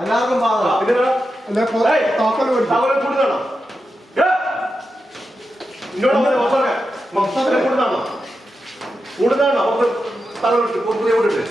എല്ലാവർക്കും ഏയ്! താക്കോൽ മേടിച്ചു താങ്കളെ കൂടുതലാണോ ഏ? ഇന്നോട് മൊത്തത്തിലെ കൂടുതലാണോ? കൂടുതലാണോ? അവർക്ക് ഞാൻ പുതിയ വീട്ടിട്ട്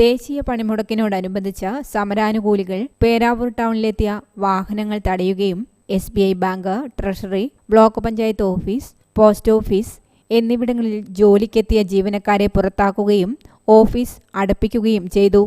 ദേശീയ പണിമുടക്കിനോടനുബന്ധിച്ച് സമരാനുകൂലികൾ പേരാവൂർ ടൗണിലെത്തിയ വാഹനങ്ങൾ തടയുകയും S B I bank treasury block panchayat office post office എന്നിവിടങ്ങളിൽ ജോലിക്കെത്തിയ ജീവനക്കാരെ പുറത്താക്കുകയും ഓഫീസ് അടപ്പിക്കുകയും ചെയ്തു.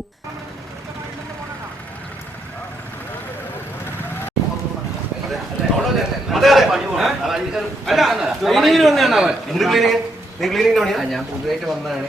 ക്ലീനിങ്ങിന് ഞാൻ പുതുതായിട്ട് വന്നതാണ്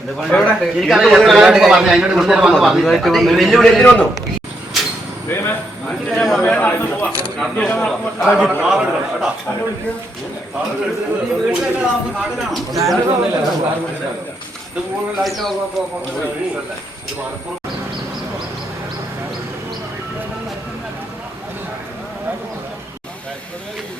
വെല്ലുവിളി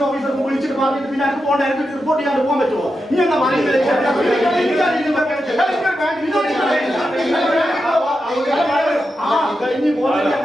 എന്തിനു ഓഫീസർ വിളിച്ചിട്ട് പറഞ്ഞിട്ട് പിന്നെ എനിക്ക് പോകണ്ട എനിക്ക് റിപ്പോർട്ട് ചെയ്യാൻ പോകാൻ പറ്റുമോ ഇനി പോകുന്നില്ല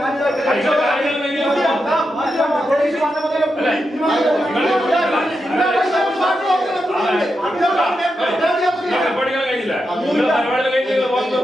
പഠിക്കാൻ കഴിഞ്ഞില്ല നിങ്ങൾ പരിപാടി കഴിഞ്ഞില്ല പോകുന്നു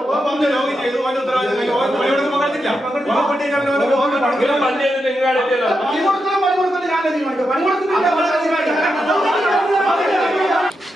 നിങ്ങൾ പഞ്ചായത്ത് നിങ്ങളുടെ എത്തിയല്ലോ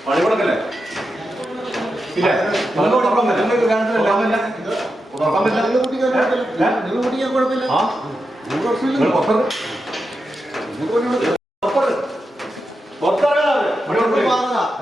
പണി കൊടുക്കല്ലേ? ഇല്ല പണി കൊടുക്കാൻ പറ്റില്ല.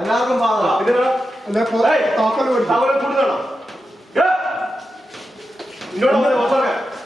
എല്ലാവർക്കും ബാധക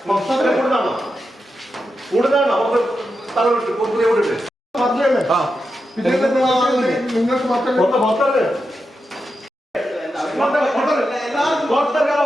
താങ്കളെ കൂടുതലാണോ? കൂടുതലാണോ? അവർക്ക് താങ്കൾ പുതിയ പിന്നെ നിങ്ങൾക്ക്. പുറത്തിറങ്ങാനോ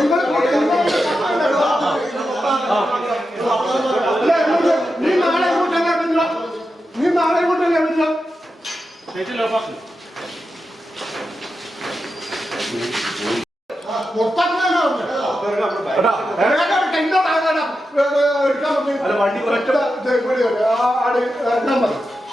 നിങ്ങൾ?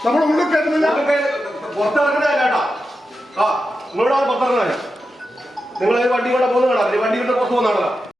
നമ്മൾ ഉള്ളിൽ കയറ്റുന്നില്ല നിങ്ങൾക്ക് പുറത്തിറങ്ങണ കേട്ടാ ആ നിങ്ങൾ വണ്ടി കൂടെ പോകുന്ന കാണാം വണ്ടി കൊണ്ട് പുറത്ത്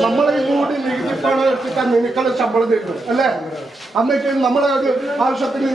നമ്മളെ ഇങ്ങോട്ട് നികുതി പണം എടുത്തിട്ടാണ് നിനക്കുള്ള ശമ്പളം തരുന്നത് അല്ലേ അമ്മയ്ക്ക് നമ്മളെ ഒരു ആവശ്യത്തിന്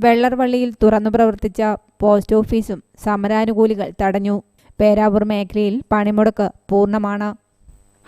വെള്ളർവള്ളിയിൽ തുറന്നു പ്രവർത്തിച്ച പോസ്റ്റ് ഓഫീസും സമരാനുകൂലികൾ തടഞ്ഞു. പേരാവൂർ മേഖലയിൽ പണിമുടക്ക് പൂർണമാണ്.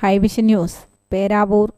ഹൈവിഷൻ ന്യൂസ് പേരാവൂർ.